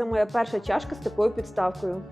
Це моя перша чашка з такою підставкою.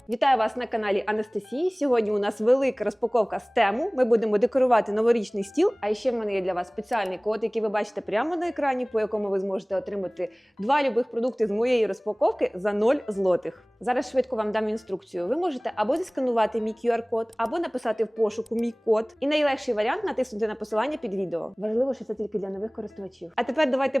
Вітаю вас на каналі Анастасії. Сьогодні у нас велика розпаковка з тему. Ми будемо декорувати новорічний стіл. А ще в мене є для вас спеціальний код, який ви бачите прямо на екрані, по якому ви зможете отримати два любих продукти з моєї розпаковки за 0 злотих. Зараз швидко вам дам інструкцію. Ви можете або засканувати мій QR-код, або написати в пошуку мій код. І найлегший варіант натиснути на посилання під відео. Важливо, що це тільки для нових користувачів. А тепер давайте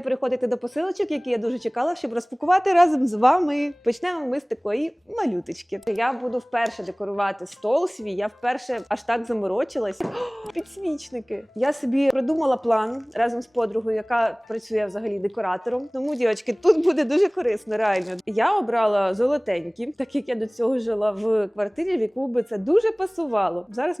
переходити до посилочок, які я дуже чекала, щоб розпакувати разом з вами. Почнемо ми з такої малюточки. Я буду вперше декорувати стол свій. Я вперше аж так заморочилась. Підсвічники. Я собі придумала план разом з подругою, яка працює взагалі декоратором. Тому, дівчатки, тут буде дуже корисно. Реально. Я обрала золотенькі, так як я до цього жила в квартирі, в яку би це дуже пасувало. Зараз,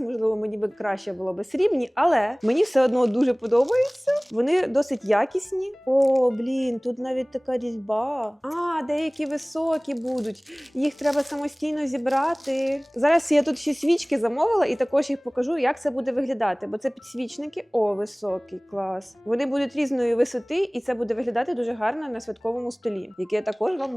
можливо, мені би краще було би срібні, але мені все одно дуже подобається. Вони досить якісні. О, блін, тут навіть така різьба. А, деякі високі будуть. Їх треба самостійно зібрати. Зараз я тут ще свічки замовила і також їх покажу, як це буде виглядати. Бо це підсвічники. О, високий клас. Вони будуть різної висоти, і це буде виглядати дуже гарно на святковому столі, який я також вам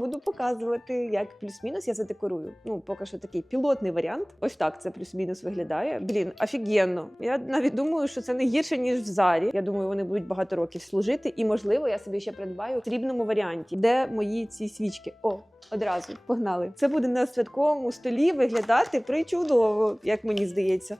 буду показувати, як плюс-мінус я задекорую. Ну, поки що такий пілотний варіант. Ось так це плюс-мінус виглядає. Блін, офігенно. Я навіть думаю, що це не гірше ніж в зарі. Я думаю, вони будуть багато років служити, і можливо, я собі ще придбаю в срібному варіанті, де мої ці свічки. О, одразу погнали. Це буде на святковому столі виглядати причудово, як мені здається.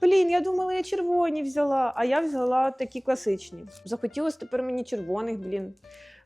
Блін, я думала, я червоні взяла, а я взяла такі класичні. Захотілося тепер мені червоних, блін.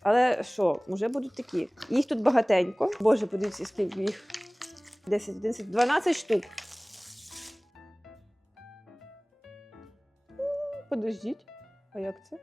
Але що, вже будуть такі. Їх тут багатенько. Боже, подивіться, скільки їх. 10, 11, 12 штук. Подождіть. А як це?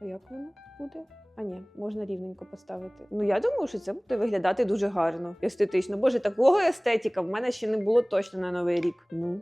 А як воно буде? А ні, можна рівненько поставити. Ну я думаю, що це буде виглядати дуже гарно, естетично. Боже, такого естетика в мене ще не було точно на новий рік. Ну.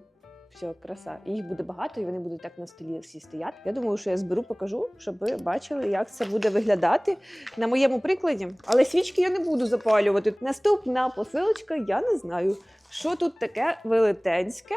Все, краса. Їх буде багато, і вони будуть так на столі всі стояти. Я думаю, що я зберу, покажу, щоб ви бачили, як це буде виглядати на моєму прикладі. Але свічки я не буду запалювати. Наступна посилочка, я не знаю, що тут таке велетенське.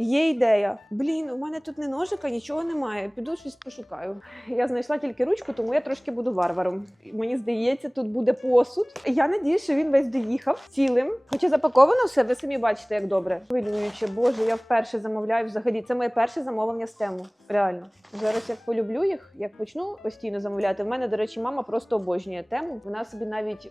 Є ідея. Блін, у мене тут не ножика, нічого немає. Піду щось пошукаю. Я знайшла тільки ручку, тому я трошки буду варваром. Мені здається, тут буде посуд. Я надіюсь, що він весь доїхав цілим. Хоча запаковано все, ви самі бачите, як добре. Хвилююче, боже, я вперше замовляю взагалі. Це моє перше замовлення з тему. Реально. Зараз як полюблю їх, як почну постійно замовляти. В мене, до речі, мама просто обожнює тему. Вона собі навіть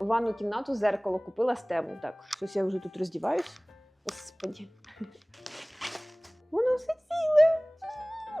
ванну кімнату зеркало купила з тему. Так, щось я вже тут роздіваюсь. Господі.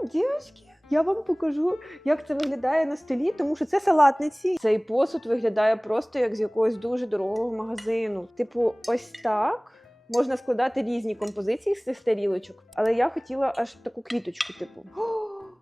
Дівчатки, я вам покажу, як це виглядає на столі, тому що це салатниці. Цей посуд виглядає просто як з якогось дуже дорогого магазину. Типу, ось так. Можна складати різні композиції з цих тарілочок, але я хотіла аж таку квіточку, типу. О,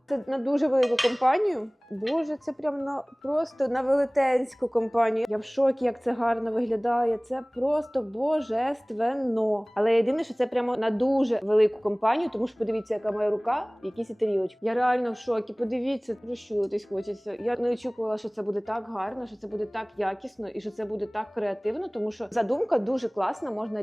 Це на дуже велику компанію. Боже, це прям на просто на велетенську компанію. Я в шокі, як це гарно виглядає. Це просто божественно. Але єдине, що це прямо на дуже велику компанію, тому що подивіться, яка моя рука, якісь і тарілочки. Я реально в шокі. Подивіться, розчулитись хочеться. Я не очікувала, що це буде так гарно, що це буде так якісно і що це буде так креативно, тому що задумка дуже класна. Можна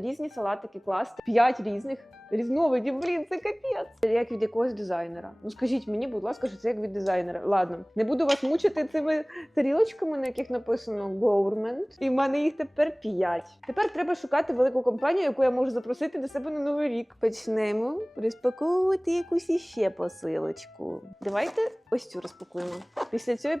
різні салатики класти. П'ять різних різновидів. Блін, це капець. Як від якогось дизайнера. Ну скажіть мені, будь ласка, що це як від дизайнера. Ладно, не буду вас мучити цими тарілочками, на яких написано Government. І в мене їх тепер п'ять. Тепер треба шукати велику компанію, яку я можу запросити до себе на новий рік. Почнемо розпаковувати якусь іще посилочку. Давайте ось цю розпакуємо. Після цієї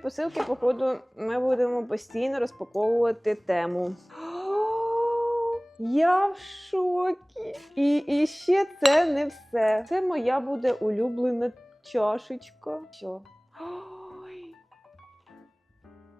посилки, походу, ми будемо постійно розпаковувати тему. Я в шокі. І, і ще це не все. Це моя буде улюблена чашечка. Що? Ой.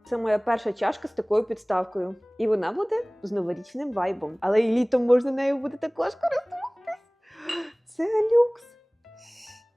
Це моя перша чашка з такою підставкою. І вона буде з новорічним вайбом. Але і літом можна нею буде також користуватись. Це люкс.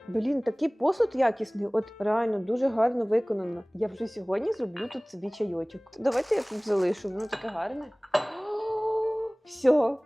Блін, такий посуд якісний, от реально дуже гарно виконано. Я вже сьогодні зроблю тут собі чайочок. Давайте я тут залишу, воно таке гарне. Все.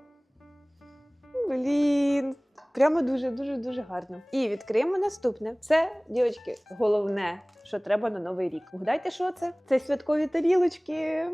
Блін. Прямо дуже, дуже, дуже гарно. І відкриємо наступне. Це, дівчатки, головне, що треба на новий рік. Вгадайте, що це? Це святкові тарілочки.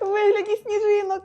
Вигляді сніжинок.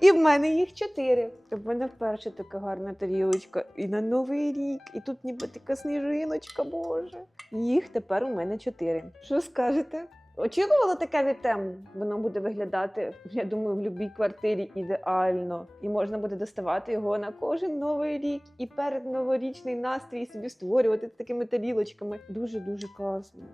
І в мене їх чотири. В мене вперше така гарна тарілочка. І на Новий рік. І тут ніби така сніжиночка, боже. Їх тепер у мене чотири. Що скажете? Очікувала таке від тему. Воно буде виглядати, я думаю, в будь-якій квартирі ідеально. І можна буде доставати його на кожен новий рік і перед новорічний настрій собі створювати такими тарілочками. Дуже дуже класно.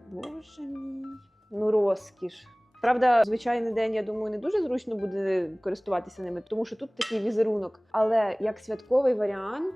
Боже мій. Ну, розкіш. Правда, звичайний день, я думаю, не дуже зручно буде користуватися ними, тому що тут такий візерунок. Але як святковий варіант.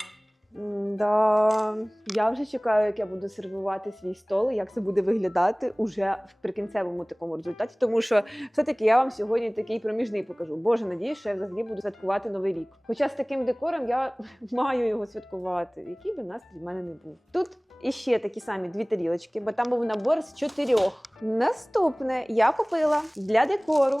Да, я вже чекаю, як я буду сервувати свій стол, як це буде виглядати уже в прикінцевому такому результаті. Тому що все-таки я вам сьогодні такий проміжний покажу. Боже, надіюсь, що я взагалі буду святкувати новий рік. Хоча з таким декором я маю його святкувати, який би настрій в мене не був. Тут іще такі самі дві тарілочки, бо там був набор з чотирьох. Наступне я купила для декору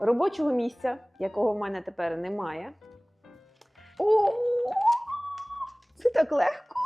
робочого місця, якого в мене тепер немає. О, це так легко.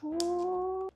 Що?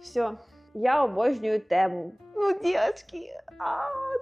Все, я обожнюю тему. Ну, дівчатки, а,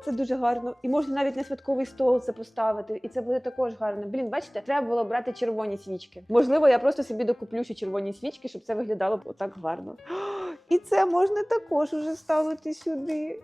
це дуже гарно. І можна навіть на святковий стол це поставити, і це буде також гарно. Блін, бачите, треба було брати червоні свічки. Можливо, я просто собі докуплю ще червоні свічки, щоб це виглядало отак гарно. І це можна також уже ставити сюди.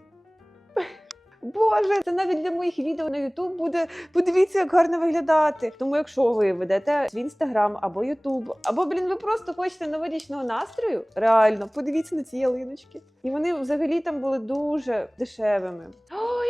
Боже, це навіть для моїх відео на YouTube буде. Подивіться, як гарно виглядати. Тому, якщо ви ведете свій інстаграм або Ютуб, або блін, ви просто хочете новорічного настрою, реально подивіться на ці ялиночки. І вони взагалі там були дуже дешевими. Ой.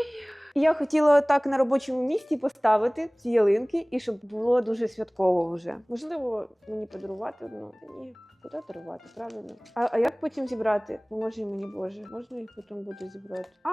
Я хотіла так на робочому місці поставити ці ялинки, і щоб було дуже святково вже. Можливо, мені подарувати одну. Ні, куди дарувати, правильно? А, а як потім зібрати? Поможи мені, Боже, можна їх потім буде зібрати? А,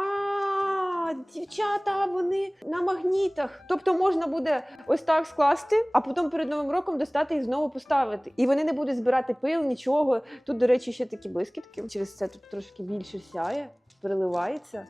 дівчата, вони на магнітах. Тобто можна буде ось так скласти, а потім перед новим роком достати і знову поставити. І вони не будуть збирати пил, нічого. Тут, до речі, ще такі блискітки. Через це тут трошки більше сяє, переливається.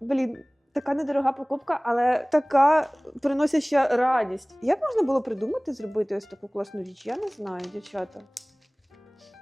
Блін. Така недорога покупка, але така приносяща радість. Як можна було придумати зробити ось таку класну річ? Я не знаю, дівчата.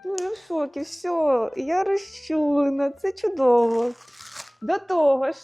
Ну, я в шокі, все, я розчулена, це чудово. До того ж.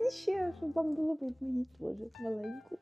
І ще, щоб вам було видно теж маленьку.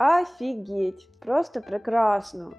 Офігеть! Просто прекрасно.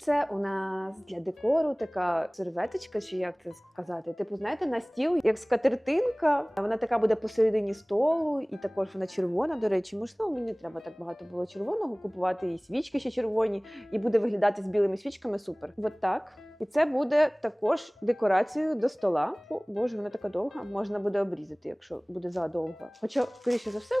Це у нас для декору така серветочка, чи як це сказати. Типу, знаєте, на стіл, як скатертинка. Вона така буде посередині столу, і також вона червона. До речі, можливо, мені не треба так багато було червоного купувати, і свічки ще червоні, і буде виглядати з білими свічками супер. От так. І це буде також декорацією до стола. О, боже, вона така довга. Можна буде обрізати, якщо буде задовго. Хоча, скоріше за все,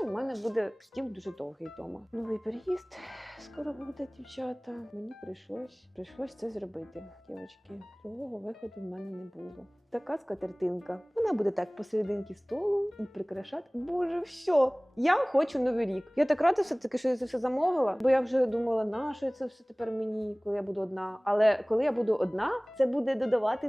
у мене буде стіл дуже довгий вдома. Новий переїзд скоро буде, дівчата. Мені прийшлось прийшлось це зробити. Дівчатки, другого виходу в мене не було. Така скатертинка. Вона буде так посерединки столу і прикрашати. Боже, все! Я хочу новий рік. Я так рада все-таки, що я це все замовила, бо я вже думала, на що це все тепер мені, коли я буду одна. Але коли я буду одна, це буде додавати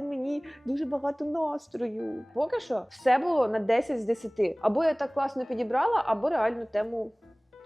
мені дуже багато настрою. Поки що все було на 10 з 10. Або я так класно підібрала, або реально тему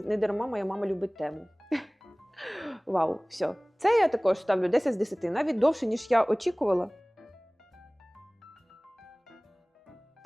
не дарма моя мама любить тему. Вау, все. Це я також ставлю 10 з 10, навіть довше, ніж я очікувала.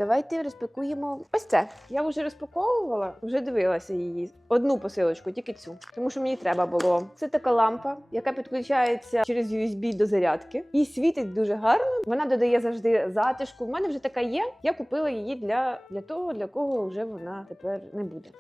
Давайте розпакуємо ось це. Я вже розпаковувала, вже дивилася її. Одну посилочку, тільки цю. Тому що мені треба було. Це така лампа, яка підключається через USB до зарядки. І світить дуже гарно. Вона додає завжди затишку. У мене вже така є. Я купила її для, для того, для кого вже вона тепер не буде.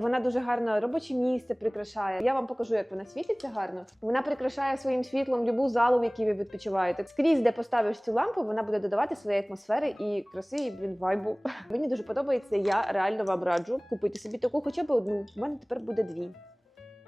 Вона дуже гарно робоче місце прикрашає. Я вам покажу, як вона світиться гарно. Вона прикрашає своїм світлом любу залу, в якій ви відпочиваєте. Скрізь, де поставиш цю лампу, вона буде додавати своєї атмосфери і краси, і блін, вайбу. Мені дуже подобається. Я реально вам раджу купити собі таку, хоча б одну. У мене тепер буде дві.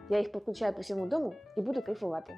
Я їх підключаю по всьому дому і буду кайфувати.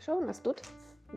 Що у нас тут?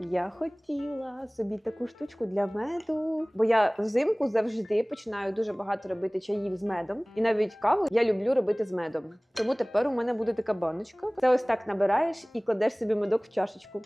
Я хотіла собі таку штучку для меду, бо я взимку завжди починаю дуже багато робити чаїв з медом, і навіть каву я люблю робити з медом. Тому тепер у мене буде така баночка. Це ось так набираєш і кладеш собі медок в чашечку.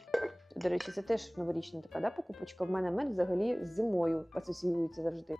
До речі, це теж новорічна така да, покупочка. В мене мед взагалі з зимою асоціюється завжди.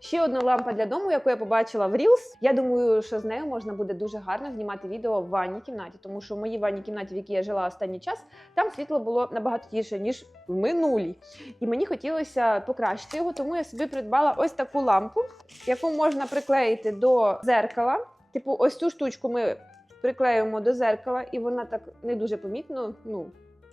Ще одна лампа для дому, яку я побачила в Reels. Я думаю, що з нею можна буде дуже гарно знімати відео в ванній кімнаті, тому що в моїй ванній кімнаті, в якій я жила останній час, там світло було набагато тіше, ніж в минулій. І мені хотілося покращити його, тому я собі придбала ось таку лампу, яку можна приклеїти до зеркала. Типу, ось цю штучку ми приклеюємо до зеркала, і вона так не дуже помітно. Ну,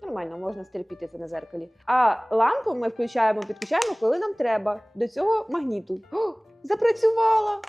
нормально, можна стерпіти це на зеркалі. А лампу ми включаємо, підключаємо, коли нам треба. До цього магніту. О, запрацювала!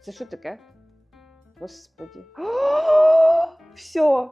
Це що таке? Господі. О, все.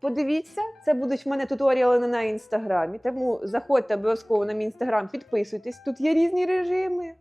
Подивіться, це будуть в мене туторіали на інстаграмі. Тому заходьте обов'язково на мій інстаграм, підписуйтесь. Тут є різні режими.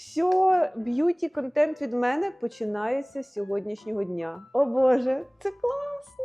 Все, б'юті контент від мене починається з сьогоднішнього дня. О Боже, це класно!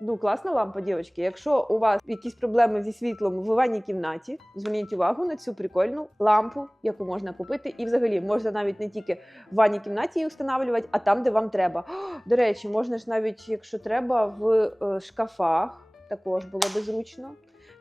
Ну, класна лампа, дівчатки. Якщо у вас якісь проблеми зі світлом в ванній кімнаті, зверніть увагу на цю прикольну лампу, яку можна купити. І взагалі можна навіть не тільки в ванній кімнаті її встановлювати, а там, де вам треба. До речі, можна ж навіть, якщо треба, в е, шкафах також було би зручно,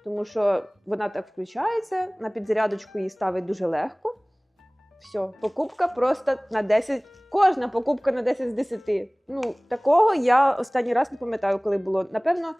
тому що вона так включається, на підзарядочку її ставить дуже легко. Все, покупка просто на 10. Кожна покупка на 10 з 10. Ну, такого я останній раз не пам'ятаю, коли було. Напевно,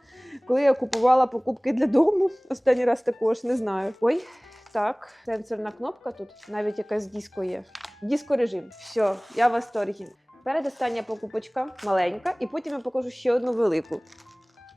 коли я купувала покупки для дому, останній раз також не знаю. Ой, так, сенсорна кнопка тут, навіть якась диско є. Диско режим. Все, я в восторгі. Передостання покупочка маленька, і потім я покажу ще одну велику.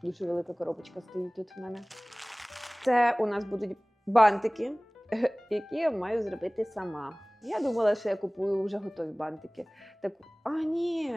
Дуже велика коробочка стоїть тут в мене. Це у нас будуть бантики, які я маю зробити сама. Я думала, що я купую вже готові бантики. Так, а ні,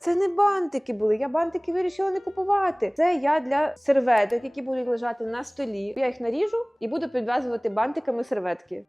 це не бантики були. Я бантики вирішила не купувати. Це я для серветок, які будуть лежати на столі. Я їх наріжу і буду підв'язувати бантиками серветки.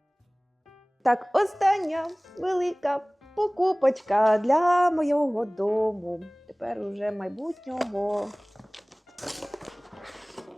Так, остання велика покупочка для моєго дому. Тепер уже майбутнього.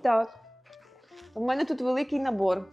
Так. У мене тут великий набор.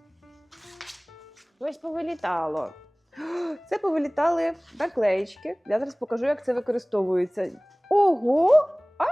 Ось повилітало. Це повилітали наклеїчки. Я зараз покажу, як це використовується. Ого! А,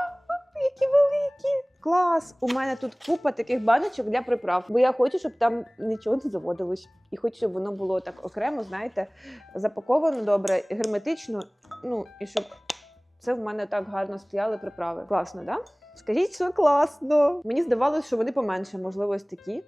які великі! Клас! У мене тут купа таких баночок для приправ, бо я хочу, щоб там нічого не заводилось. І хочу, щоб воно було так окремо, знаєте, запаковано добре, герметично. Ну, і щоб це в мене так гарно стояли приправи. Класно, так? Да? Скажіть, що класно! Мені здавалося, що вони поменше, можливо, ось такі.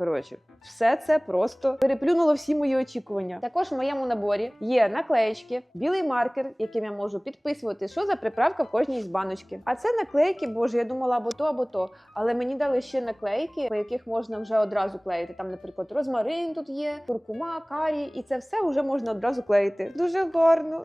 Коротше, все це просто переплюнуло всі мої очікування. Також в моєму наборі є наклеєчки, білий маркер, яким я можу підписувати, що за приправка в кожній з баночки. А це наклейки, боже, я думала або то, або то. Але мені дали ще наклейки, по яких можна вже одразу клеїти. Там, наприклад, розмарин тут є, куркума, карі, і це все вже можна одразу клеїти. Дуже гарно.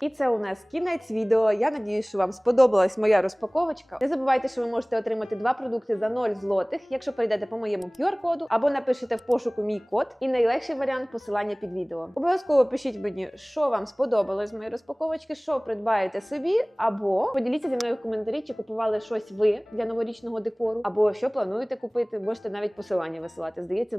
І це у нас кінець відео. Я надіюсь, що вам сподобалась моя розпаковочка. Не забувайте, що ви можете отримати два продукти за 0 злотих, якщо перейдете по моєму QR-коду або напишете в пошуку мій код. І найлегший варіант посилання під відео. Обов'язково пишіть мені, що вам сподобалось з моєї розпаковочки, що придбаєте собі, або поділіться зі мною в коментарі, чи купували щось ви для новорічного декору, або що плануєте купити. Можете навіть посилання висилати. Здається,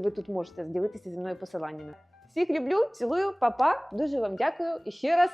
ви тут можете зділитися зі мною посиланнями. Всіх люблю, цілую, па-па. Дуже вам дякую і ще раз.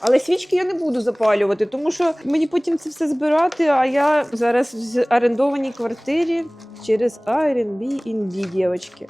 Але свічки я не буду запалювати, тому що мені потім це все збирати. А я зараз в орендованій квартирі через Airbnb, дівчатки.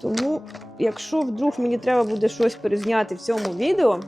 Тому, якщо вдруг мені треба буде щось перезняти в цьому відео,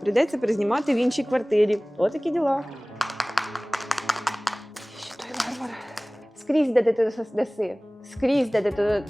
прийдеться перезнімати в іншій квартирі. Отакі діла. Що той варвар? Скрізь, де ти даси. Скрізь, де ти.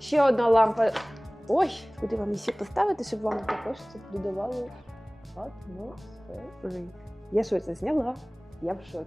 Ще одна лампа. Ой, куди вам її поставити, щоб вам також це додавало атмосфери. Я що це зняла? Я в шокі.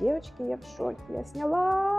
Дівчатки, я в шокі. Я сняла.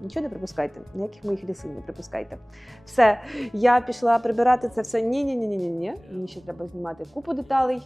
Нічого не припускайте, ніяких моїх лісів не припускайте. Все, я пішла прибирати це все. Ні, ні, ні, ні, ні. Мені ще треба знімати купу деталей.